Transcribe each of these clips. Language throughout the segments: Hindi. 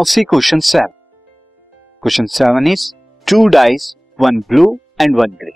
Now see question seven question seven is two dice one blue and one grey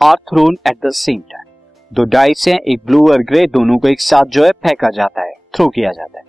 are thrown at the same time दो डाइस हैं, एक ब्लू और ग्रे दोनों को एक साथ जो है फेंका जाता है थ्रो किया जाता है।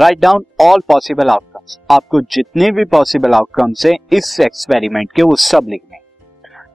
Write down all possible outcomes आपको जितने भी पॉसिबल आउटकम्स हैं, इस एक्सपेरिमेंट के वो सब लिखने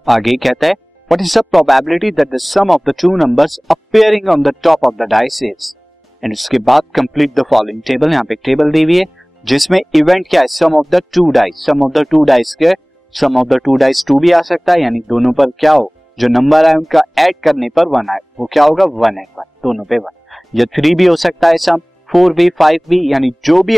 आगे कहता है what is the probability that the sum of the two numbers appearing on the top of the dice and उसके बाद कंप्लीट द फॉलोइंग टेबल यहाँ पे टेबल दी हुई है। जिसमें इवेंट क्या है? Sum of the two dice sum of the two dice के sum of the two dice two भी आ सकता है, यानी दोनों पर क्या हो? जो नंबर है उनका ऐड करने पर वन आए। वो क्या होगा? वन है वन दोनों पे वन या थ्री भी हो सकता है सम फोर भी फाइव भी, यानी जो भी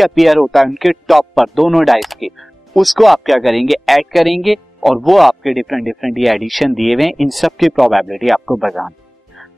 अपियर होता है उनके टॉप पर, दोनों डाइस के, उसको आप क्या करेंगे? ऐड करेंगे और वो आपके डिफरेंट डिफरेंट ये एडिशन दिए हुए इन सब की प्रोबेबिलिटी आपको बताना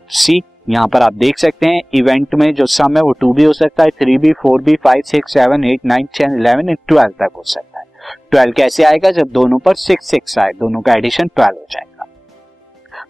सी यहाँ पर आप देख सकते हैं इवेंट में जो सम है वो टू भी हो सकता है थ्री भी फोर भी five six seven eight nine ten eleven and twelve तक हो सकता है। ट्वेल्व कैसे आएगा? जब दोनों पर सिक्स सिक्स आए, दोनों का एडिशन ट्वेल्व हो जाएगा।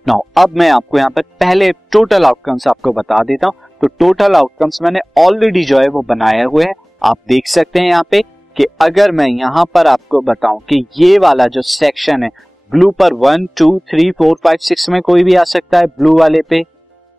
नाउ अब मैं आपको यहाँ पर पहले टोटल आउटकम्स आपको बता देता हूँ। तो टोटल आउटकम्स मैंने ऑलरेडी जो है वो बनाए हुए हैं। आप देख सकते हैं यहाँ पे कि अगर मैं यहाँ पर आपको बताऊँ कि ये वाला जो सेक्शन है ब्लू पर one two three four five six में कोई भी आ सकता है ब्लू वाले पे।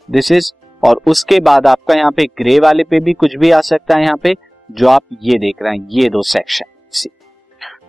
दिस इज़ और उसके बाद आपका यहाँ पे ग्रे वाले पे भी कुछ भी आ सकता है यहाँ पे जो आप ये देख रहे हैं ये दो सेक्शन सी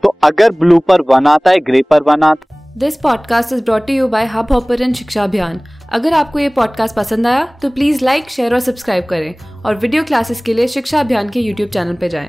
तो अगर ब्लू पर वन आता है ग्रे पर वन आता this podcast is brought you by Hubhopper शिक्षा अभियान अगर आपको ये पॉडकास्ट पसंद आया तो प्लीज़ लाइक शेयर और सब्सक्राइब करें और वीडियो क्लासेस के लिए शिक्षा अभियान के यूट्यूब चैनल पर जाएँ।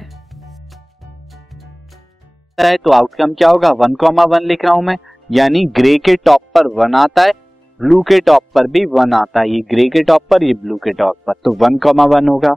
तो आउटकम क्या होगा? वन कॉमा वन लिख रहा हूँ मैं। यानी ग्रे के टॉप पर वन आता है ब्लू के टॉप पर भी वन आता है। ये ग्रे के टॉप पर, ये ब्लू के टॉप पर। तो वन कॉमा वन होगा।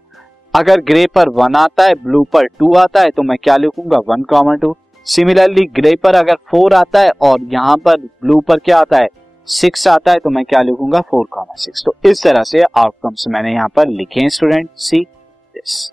अगर ग्रे पर वन आता है ब्लू पर टू आता है तो मैं क्या लिखूँगा? One comma two similarly grey पर अगर फोर आता है और यहाँ पर ब्लू पर क्या आता है? सिक्स आता है तो मैं क्या लिखूँगा? फोर कॉमा सिक्स तो इस तरह से आउटकम्स मैंने यहाँ पर लिखे हैं स्टूडेंट सी दिस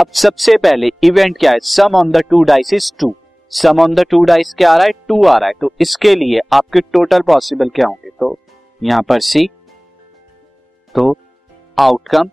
अब सबसे पहले इवेंट क्या है? Sum on the two dice is two sum on the two dice क्या आ रहा है? टू आ रहा है। तो इसके लिए आपके टोटल पॉसिबल क्या होंगे? तो यहाँ पर सी तो आउटकम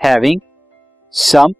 हैविंग सम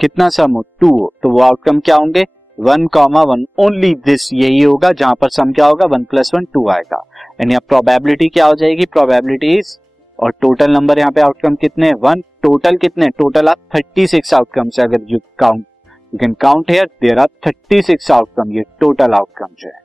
कितना सम हो? टू हो। तो वो आउटकम क्या होंगे? One comma one only this यही होगा, जहाँ पर सम क्या होगा? वन प्लस वन टू आएगा। एंड यहाँ प्रोबेबिलिटी क्या हो जाएगी? प्रोबेबिलिटी इज़ और टोटल नंबर यहाँ पे आउटकम कितने वन टोटल कितने? टोटल आप थर्टी सिक्स आउटकम से अगर you count you can count here there are thirty six outcome ये टोटल आउटकम जो है।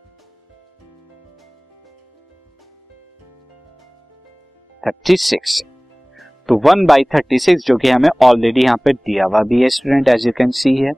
थर्टी सिक्स तो वन बाई थर्टी सिक्स जो कि हमें ऑलरेडी यहाँ पे दिया हुआ भी है student as you can see है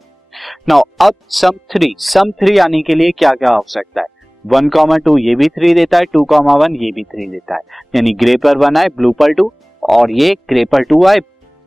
नाउ अब सम थ्री सम थ्री आने के लिए क्या क्या हो सकता है? वन कॉमा टू ये भी थ्री देता है टू कॉमा वन ये भी थ्री देता है। यानी ग्रे पर वन आए ब्लू पर टू और ये ग्रे पर टू आए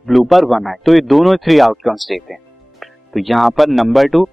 ब्लू पर वन आए। तो ये दोनों थ्री आउटकम्स देते हैं। तो यहाँ पर number two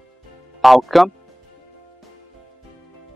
outcome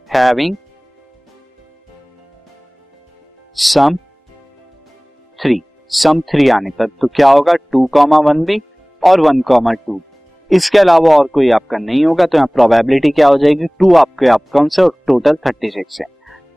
having sum three sum three आने पर तो क्या होगा? टू कॉमा वन भी और वन कॉमा टू इसके अलावा और कोई आपका नहीं होगा तो यहाँ प्रोबेबिलिटी क्या हो जाएगी? टू आपके आउटकम से और टोटल थर्टी सिक्स है।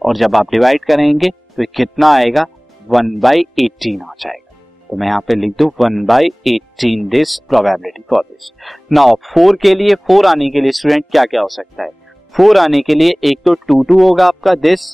और जब आप डिवाइड करेंगे तो कितना आएगा? वन बाई एटीन आ जाएगा। तो मैं यहाँ पे लिख दू one by eighteen this probability for this now four के लिए फोर आने के लिए स्टूडेंट क्या क्या हो सकता है? फोर आने के लिए एक तो टू टू होगा आपका दिस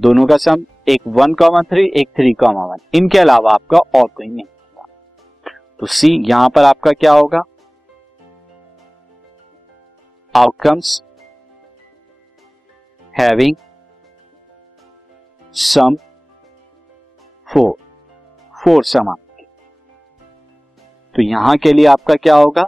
दोनों का सम एक वन कॉमा थ्री एक थ्री कॉमा वन इनके अलावा आपका और कोई नहीं होगा। तो सी यहाँ पर आपका क्या होगा? Outcomes having sum four four sum तो यहाँ के लिए आपका क्या होगा?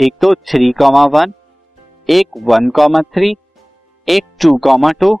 एक तो थ्री कॉमा वन एक वन कॉमा थ्री एक टू कॉमा टू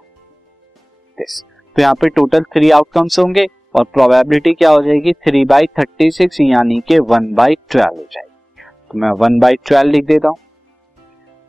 दिस तो यहाँ पे टोटल थ्री आउटकम्स होंगे और प्रोबेबिलिटी क्या हो जाएगी? थ्री बाई थर्टी सिक्स यानी के वन बाई ट्वेल्व हो जाएगी। तो मैं वन बाई ट्वेल्व लिख देता हूँ।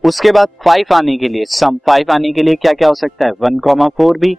उसके बाद फाइव आने के लिए सम फाइव आने के लिए क्या क्या हो सकता है? वन कॉमा फोर भी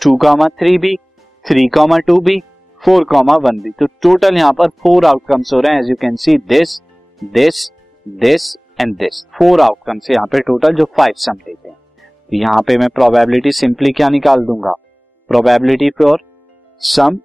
टू कॉमा थ्री भी थ्री कॉमा टू भी फोर कॉमा वन भी। तो टोटल यहाँ पर फोर आउटकम्स हो रहे हैं as you can see this this this and this four outcomes यहाँ पे टोटल जो फाइव सम देते हैं। तो यहाँ पे मैं प्रोबेबिलिटी सिंपली क्या निकाल दूँगा? प्रोबेबिलिटी फॉर सम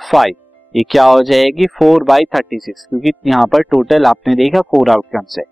फाइव ये क्या हो जाएगी? फोर बाई थर्टी सिक्स क्योंकि यहाँ पर टोटल आपने देखा फोर आउटकम्स से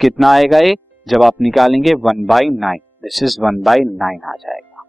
कितना आएगा ये? जब आप निकालेंगे one by nine this is one by nine आ जाएगा।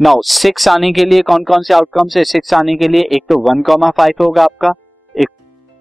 नाउ सिक्स आने के लिए कौन कौन से आउटकम्स है? सिक्स आने के लिए एक तो वन कॉमा फाइव होगा आपका, एक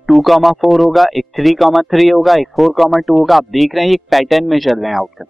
टू कॉमा फोर होगा, एक थ्री कॉमा थ्री होगा, एक फोर कॉमा टू होगा। आप देख रहे हैं, एक पैटर्न में चल रहे हैं आउटकम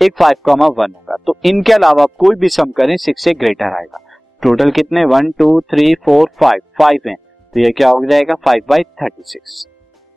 एक फाइव कॉमा वन होगा। तो इनके अलावा आप कोई भी सम करें सिक्स से ग्रेटर आएगा। टोटल कितने? One two three four five five है। तो ये क्या हो जाएगा? Five by thirty six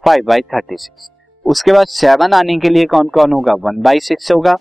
five by thirty six उसके बाद सेवन आने के लिए कौन कौन होगा? वन बाई सिक्स होगा।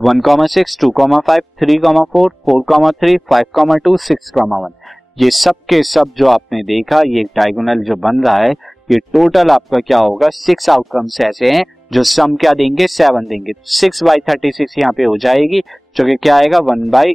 One comma six two comma five three comma four four comma three five comma two six comma one ये सब के सब जो आपने देखा, ये डायगोनल जो बन रहा है, ये टोटल आपका क्या होगा? सिक्स आउटकम्स ऐसे हैं, जो सम क्या देंगे? सेवन देंगे। सिक्स बाई थर्टी सिक्स यहाँ पे हो जाएगी, जो कि क्या आएगा? वन बाई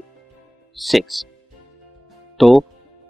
सिक्स तो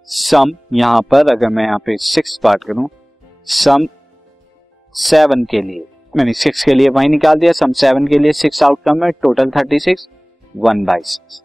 सम यहाँ पर, अगर मैं यहाँ पे सिक्स पार्ट करूँ सम सेवन के लिए मैंने सिक्स के लिए वही निकाल दिया, सम सेवन के लिए सिक्स आउटकम है total thirty six one by six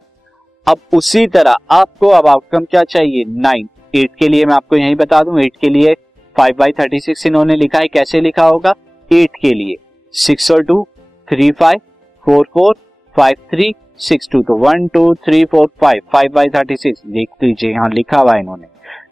अब उसी तरह आपको अब आउटकम क्या चाहिए? नाइन एट के लिए मैं आपको यही बता दूँ एट के लिए फाइव बाई थर्टी सिक्स इन्होंने लिखा है, कैसे लिखा होगा? एट के लिए सिक्स और two three five four four five three six two तो one two three four five five by thirty six देख लीजिए, यहाँ लिखा हुआ है इन्होंने।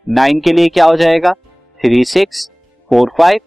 नाइन के लिए क्या हो जाएगा? Three six four five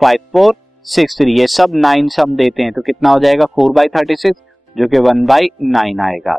five four six three ये सब नाइन सम देते हैं तो कितना हो जाएगा? फोर बाई थर्टी सिक्स जो कि वन बाई नाइन आएगा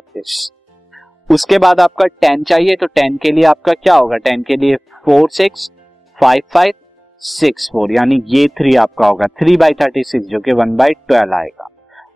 उसके बाद आपका टेन चाहिए तो टेन के लिए आपका क्या होगा? टेन के लिए four six five five six four यानी ये थ्री आपका होगा। थ्री बाई थर्टी सिक्स जो कि वन बाई ट्वेल्व आएगा।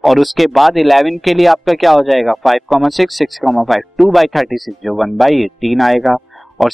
और उसके बाद इलेवन के लिए आपका क्या हो जाएगा? Five comma six six comma five two by thirty six जो वन बाई एटीन आएगा। और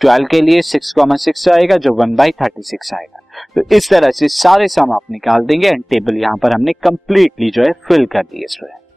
ट्वेल्व के लिए सिक्स कॉमा सिक्स आएगा, जो वन बाई थर्टी सिक्स आएगा। तो इस तरह से सारे सम आप निकाल देंगे एंड टेबल यहाँ पर हमने कंप्लीटली जो है फिल कर दिए स्टूडेंट